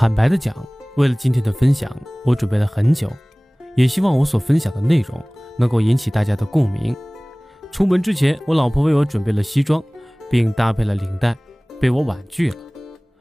坦白的讲，为了今天的分享，我准备了很久，也希望我所分享的内容能够引起大家的共鸣。出门之前，我老婆为我准备了西装，并搭配了领带，被我婉拒了。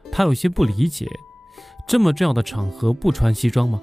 她有些不理解，这么重要的场合不穿西装吗？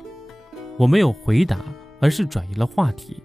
我没有回答，而是转移了话题，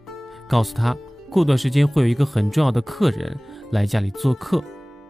告诉她过段时间会有一个很重要的客人来家里做客，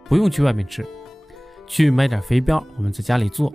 不用去外面吃，去买点肥膘，我们在家里做。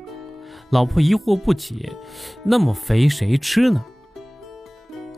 老婆疑惑不解：“那么肥谁吃呢？”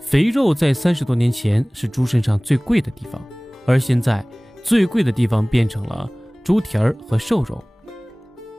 肥肉在三十多年前是猪身上最贵的地方，而现在最贵的地方变成了猪蹄儿和瘦肉。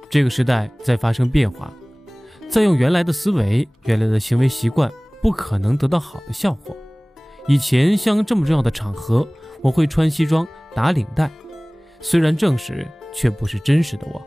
这个时代在发生变化，再用原来的思维、原来的行为习惯，不可能得到好的效果。以前像这么重要的场合，我会穿西装打领带，虽然正式，却不是真实的我，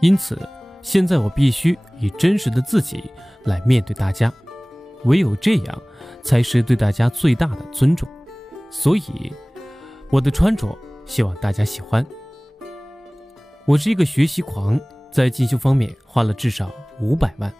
因此。现在我必须以真实的自己来面对大家，唯有这样，才是对大家最大的尊重。所以，我的穿着希望大家喜欢。我是一个学习狂，在进修方面花了至少五百万。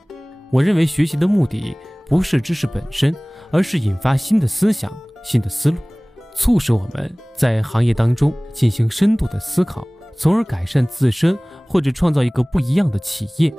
我认为学习的目的不是知识本身，而是引发新的思想、新的思路，促使我们在行业当中进行深度的思考。从而改善自身，或者创造一个不一样的企业。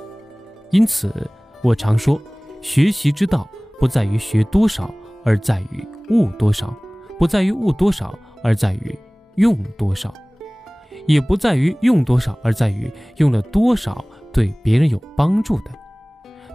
因此，我常说，学习之道不在于学多少，而在于悟多少；不在于悟多少，而在于用多少；也不在于用多少，而在于用了多少对别人有帮助的。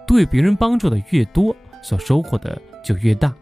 对别人帮助的越多，所收获的就越大。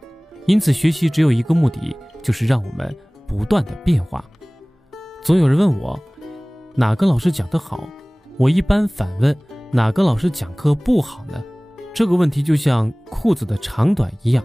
因此，学习只有一个目的，就是让我们不断的变化。总有人问我。哪个老师讲得好？我一般反问：哪个老师讲课不好呢？这个问题就像裤子的长短一样，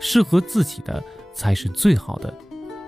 适合自己的才是最好的。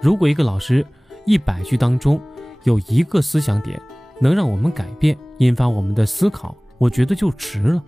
如果一个老师一百句当中有一个思想点能让我们改变，引发我们的思考，我觉得就值了。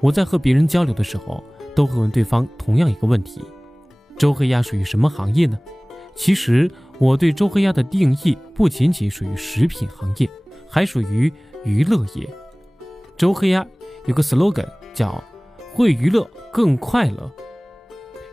我在和别人交流的时候，都会问对方同样一个问题：周黑鸭属于什么行业呢？其实。我对周黑鸭的定义不仅仅属于食品行业，还属于娱乐业。周黑鸭有个 slogan 叫“会娱乐更快乐”，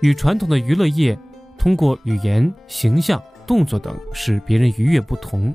与传统的娱乐业通过语言、形象、动作等使别人愉悦不同。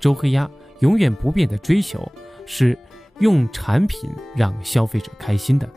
周黑鸭永远不变的追求是用产品让消费者开心的，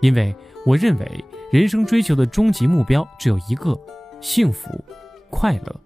因为我认为人生追求的终极目标只有一个：幸福、快乐。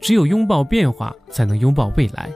只有拥抱变化，才能拥抱未来。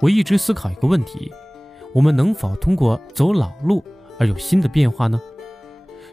我一直思考一个问题：我们能否通过走老路而有新的变化呢？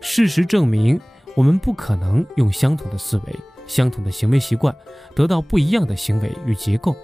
事实证明，我们不可能用相同的思维、相同的行为习惯得到不一样的行为与结构。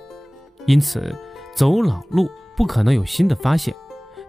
因此，走老路不可能有新的发现，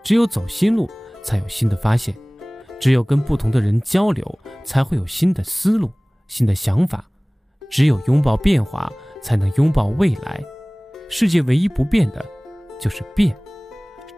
只有走新路才有新的发现。只有跟不同的人交流，才会有新的思路、新的想法。只有拥抱变化。才能拥抱未来。世界唯一不变的，就是变。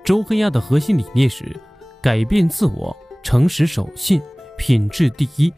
周黑鸭的核心理念是：改变自我，诚实守信，品质第一。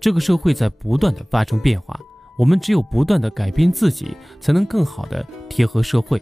这个社会在不断的发生变化，我们只有不断的改变自己，才能更好的贴合社会。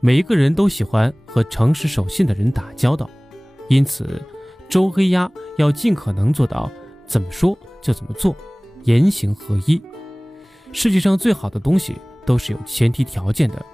每一个人都喜欢和诚实守信的人打交道，因此，周黑鸭要尽可能做到怎么说就怎么做，言行合一。世界上最好的东西都是有前提条件的。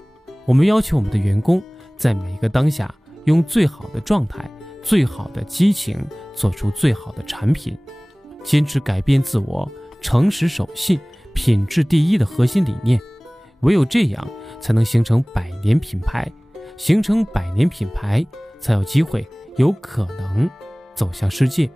我们要求我们的员工在每一个当下用最好的状态、最好的激情做出最好的产品，坚持改变自我、诚实守信、品质第一的核心理念。唯有这样，才能形成百年品牌。形成百年品牌，才有机会、有可能走向世界。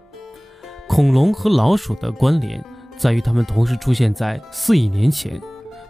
恐龙和老鼠的关联。在于它们同时出现在四亿年前，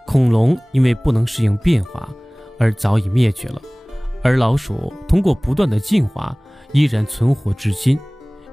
恐龙因为不能适应变化而早已灭绝了，而老鼠通过不断的进化依然存活至今。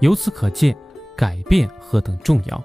由此可见，改变何等重要。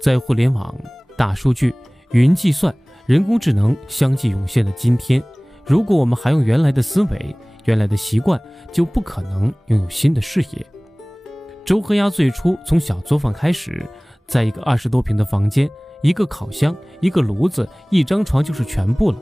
在互联网、大数据、云计算、人工智能相继涌现的今天，如果我们还用原来的思维、原来的习惯，就不可能拥有新的视野。周黑鸭最初从小作坊开始。在一个二十多平的房间，一个烤箱，一个炉子，一张床就是全部了。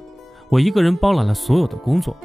我一个人包揽了所有的工作，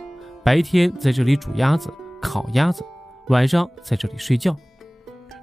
白天在这里煮鸭子、烤鸭子，晚上在这里睡觉。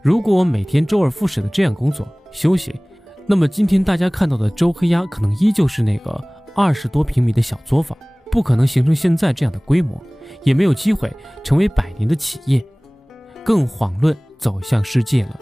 如果我每天周而复始的这样工作休息，那么今天大家看到的周黑鸭可能依旧是那个二十多平米的小作坊，不可能形成现在这样的规模，也没有机会成为百年的企业，更遑论走向世界了。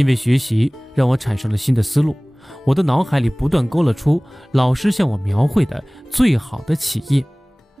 因为学习让我产生了新的思路，我的脑海里不断勾勒出老师向我描绘的最好的企业。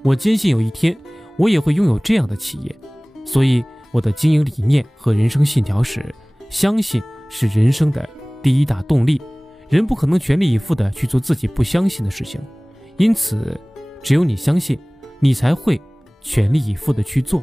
我坚信有一天我也会拥有这样的企业，所以。我的经营理念和人生信条是：相信是人生的第一大动力。人不可能全力以赴地去做自己不相信的事情，因此，只有你相信，你才会全力以赴地去做。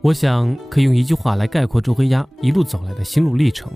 我想可以用一句话来概括周黑鸭一路走来的心路历程：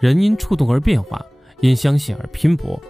人因触动而变化，因相信而拼搏，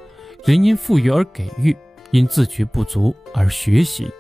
人因富裕而给予，因自觉不足而学习。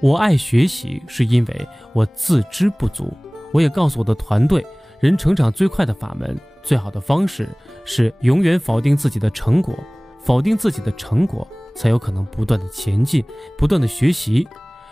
我爱学习，是因为我自知不足。我也告诉我的团队，人成长最快的法门，最好的方式是永远否定自己的成果，否定自己的成果，才有可能不断的前进，不断的学习。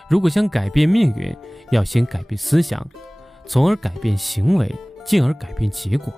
如果想改变命运，要先改变思想，从而改变行为，进而改变结果。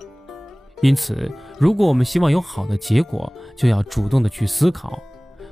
因此，如果我们希望有好的结果，就要主动的去思考，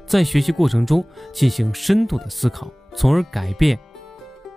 在学习过程中进行深度的思考。从而改变，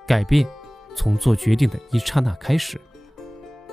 改变，从做决定的一刹那开始。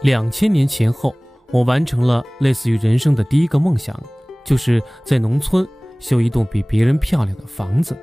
两千年前后，我完成了类似于人生的第一个梦想，就是在农村修一栋比别人漂亮的房子。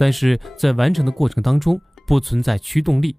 但是在完成的过程当中，不存在驱动力。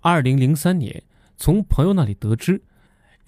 二零零三年，从朋友那里得知，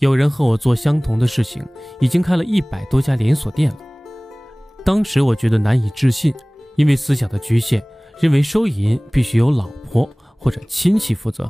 有人和我做相同的事情，已经开了一百多家连锁店了。当时我觉得难以置信，因为思想的局限。认为收银必须由老婆或者亲戚负责，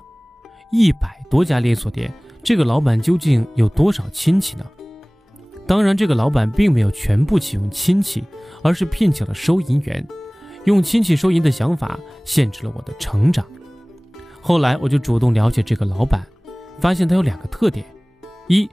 一百多家连锁店，这个老板究竟有多少亲戚呢？当然，这个老板并没有全部启用亲戚，而是聘请了收银员。用亲戚收银的想法限制了我的成长。后来，我就主动了解这个老板，发现他有两个特点：一，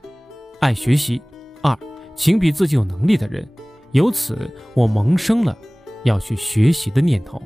爱学习；二，情比自己有能力的人。由此，我萌生了要去学习的念头。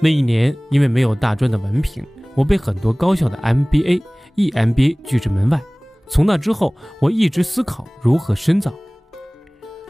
那一年，因为没有大专的文凭，我被很多高校的 MBA、EMBA 拒之门外。从那之后，我一直思考如何深造。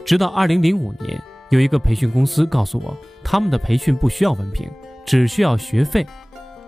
直到2005年，有一个培训公司告诉我，他们的培训不需要文凭，只需要学费。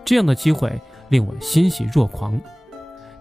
这样的机会令我欣喜若狂。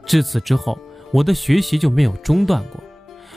至此之后，我的学习就没有中断过，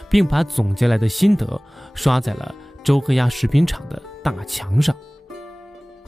并把总结来的心得刷在了周黑鸭食品厂的大墙上。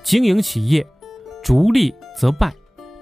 经营企业，逐利则败，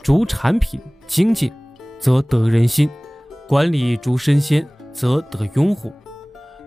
逐产品精进，则得人心；管理逐身先，则得拥护；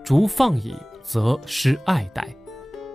逐放逸，则失爱戴。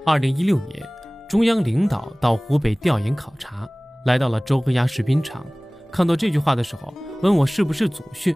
二零一六年，中央领导到湖北调研考察，来到了周黑鸭食品厂。看到这句话的时候，问我是不是祖训，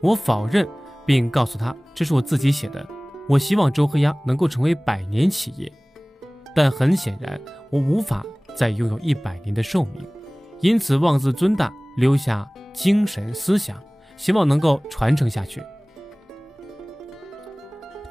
我否认，并告诉他这是我自己写的。我希望周黑鸭能够成为百年企业，但很显然，我无法。再拥有一百年的寿命，因此妄自尊大，留下精神思想，希望能够传承下去。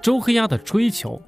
周黑鸭的追求：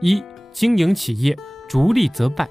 一、经营企业逐利则败。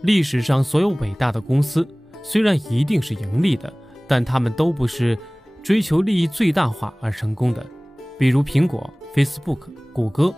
历史上所有伟大的公司，虽然一定是盈利的，但他们都不是追求利益最大化而成功的。比如苹果、Facebook、谷歌。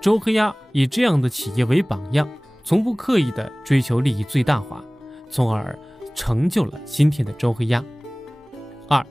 周黑鸭以这样的企业为榜样。从不刻意的追求利益最大化，从而成就了今天的周黑鸭。二，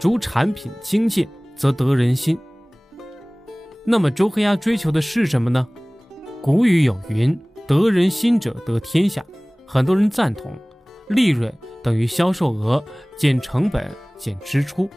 逐产品精进则得人心。那么周黑鸭追求的是什么呢？古语有云：“得人心者得天下。”很多人赞同，利润等于销售额减成本减支出。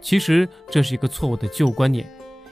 其实这是一个错误的旧观念。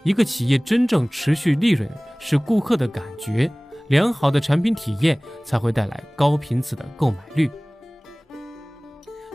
一个企业真正持续利润是顾客的感觉。良好的产品体验才会带来高频次的购买率。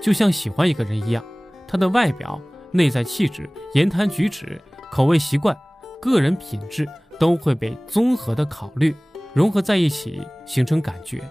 就像喜欢一个人一样，他的外表、内在气质、言谈举止、口味习惯、个人品质都会被综合的考虑，融合在一起形成感觉。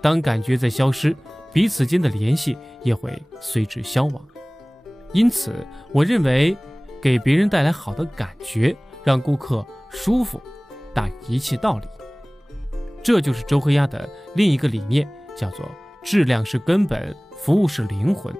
当感觉在消失，彼此间的联系也会随之消亡。因此，我认为给别人带来好的感觉，让顾客舒服，大于一切道理。这就是周黑鸭的另一个理念，叫做“质量是根本，服务是灵魂”。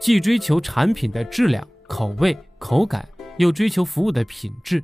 既追求产品的质量、口味、口感，又追求服务的品质。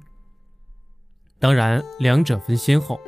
当然，两者分先后，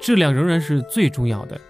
质量仍然是最重要的。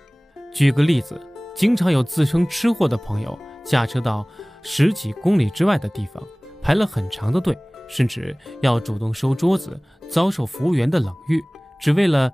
举个例子，经常有自称吃货的朋友驾车到十几公里之外的地方，排了很长的队，甚至要主动收桌子，遭受服务员的冷遇，只为了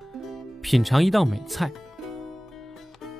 品尝一道美菜。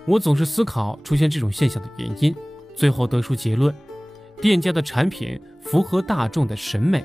我总是思考出现这种现象的原因，最后得出结论：店家的产品符合大众的审美，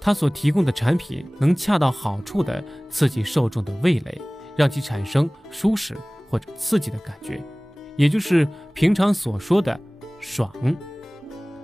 他所提供的产品能恰到好处地刺激受众的味蕾，让其产生舒适或者刺激的感觉，也就是平常所说的“爽”。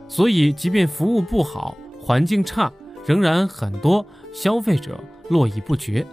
所以，即便服务不好、环境差，仍然很多消费者络绎不绝。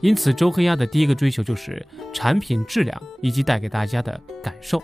因此，周黑鸭的第一个追求就是产品质量以及带给大家的感受。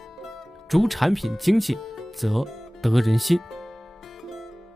主产品精气，则得人心。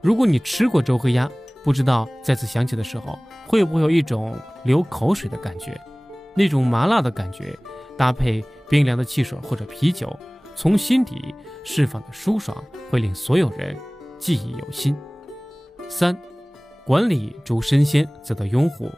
如果你吃过周黑鸭，不知道再次想起的时候，会不会有一种流口水的感觉？那种麻辣的感觉，搭配冰凉的汽水或者啤酒，从心底释放的舒爽，会令所有人记忆犹新。三，管理逐身先，则得拥护。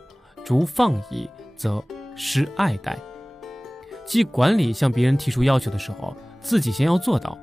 逐放逸，则失爱戴。即管理向别人提出要求的时候，自己先要做到。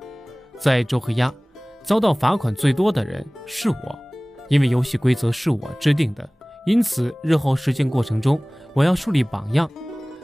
在周黑鸭，遭到罚款最多的人是我，因为游戏规则是我制定的，因此日后实践过程中，我要树立榜样。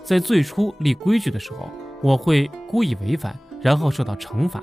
在最初立规矩的时候，我会故意违反，然后受到惩罚，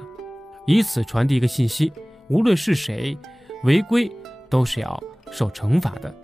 以此传递一个信息：无论是谁违规，都是要受惩罚的。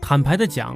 坦白的讲，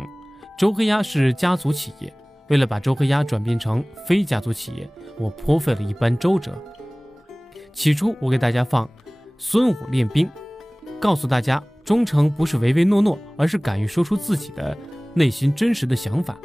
周黑鸭是家族企业。为了把周黑鸭转变成非家族企业，我颇费了一番周折。起初，我给大家放孙武练兵，告诉大家忠诚不是唯唯诺诺，而是敢于说出自己的内心真实的想法。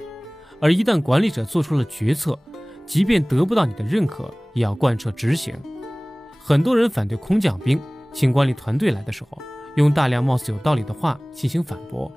而一旦管理者做出了决策，即便得不到你的认可，也要贯彻执行。很多人反对空降兵，请管理团队来的时候，用大量貌似有道理的话进行反驳。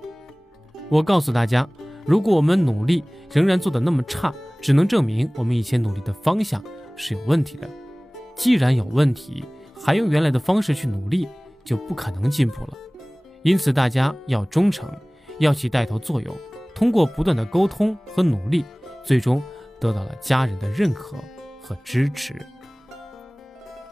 我告诉大家，如果我们努力仍然做得那么差，只能证明我们以前努力的方向是有问题的。既然有问题，还用原来的方式去努力，就不可能进步了。因此，大家要忠诚，要起带头作用，通过不断的沟通和努力，最终得到了家人的认可和支持。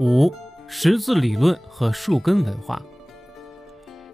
五、十字理论和树根文化。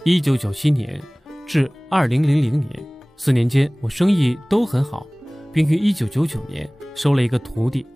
一九九七年。至二零零零年四年间，我生意都很好，并于一九九九年收了一个徒弟。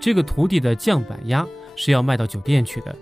这个徒弟的酱板鸭是要卖到酒店去的。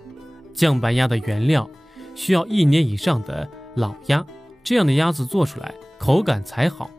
酱板鸭的原料需要一年以上的老鸭，这样的鸭子做出来口感才好。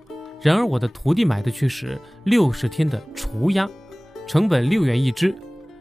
然而我的徒弟买的却是六十天的雏鸭，成本六元一只，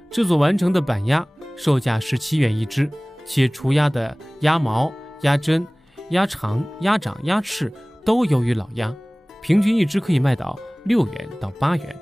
制作完成的板鸭售价十七元一只，且雏鸭的鸭毛、鸭胗。鸭肠、鸭掌、鸭翅都优于老鸭，平均一只可以卖到六元到八元，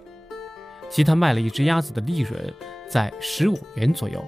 其他卖了一只鸭子的利润在十五元左右，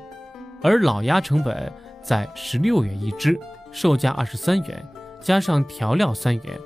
而老鸭成本在十六元一只，售价二十三元，加上调料三元，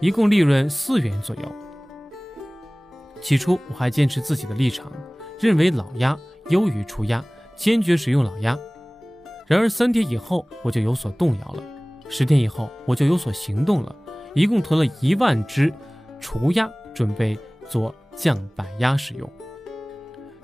一共利润四元左右。起初我还坚持自己的立场，认为老鸭优于雏鸭，坚决使用老鸭。然而三天以后我就有所动摇了。十天以后，我就有所行动了，一共囤了一万只雏鸭，准备做酱板鸭使用。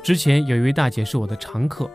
之前有一位大姐是我的常客，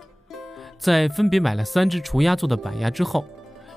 在分别买了三只雏鸭做的板鸭之后，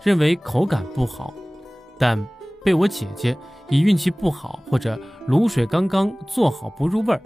认为口感不好，但被我姐姐以运气不好，或者卤水刚刚做好不入味儿，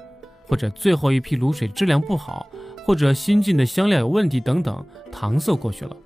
或者最后一批卤水质量不好，或者新进的香料有问题等等搪塞过去了。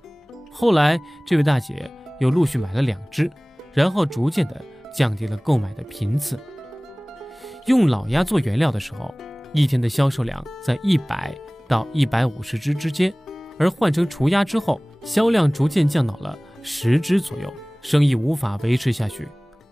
后来这位大姐。又陆续买了两只，然后逐渐的降低了购买的频次。用老鸭做原料的时候，一天的销售量在一百到一百五十只之间，而换成雏鸭之后，销量逐渐降到了十只左右，生意无法维持下去。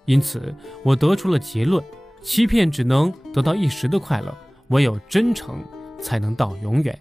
因此，我得出了结论：欺骗只能得到一时的快乐，唯有真诚才能到永远，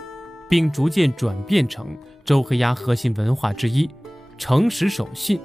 并逐渐转变成周黑鸭核心文化之一。诚实守信。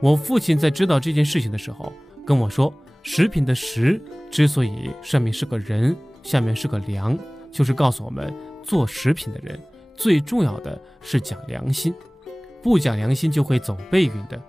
我父亲在知道这件事情的时候跟我说：“食品的‘食’之所以上面是个人，下面是个‘粮’，就是告诉我们做食品的人最重要的是讲良心，不讲良心就会走背运的。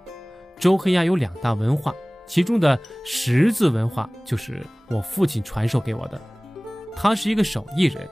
周黑鸭有两大文化，其中的识字文化就是我父亲传授给我的。他是一个手艺人，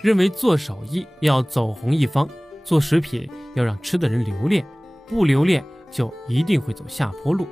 认为做手艺要走红一方，做食品要让吃的人留恋，不留恋就一定会走下坡路。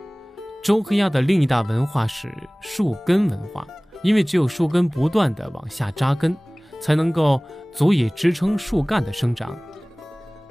周黑鸭的另一大文化是树根文化，因为只有树根不断的往下扎根，才能够足以支撑树干的生长。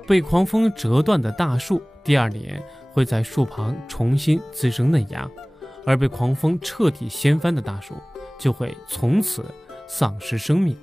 被狂风折断的大树，第二年会在树旁重新滋生嫩芽；而被狂风彻底掀翻的大树，就会从此。丧失生命，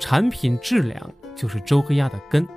产品质量就是周黑鸭的根，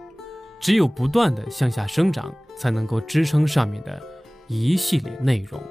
只有不断的向下生长，才能够支撑上面的一系列内容。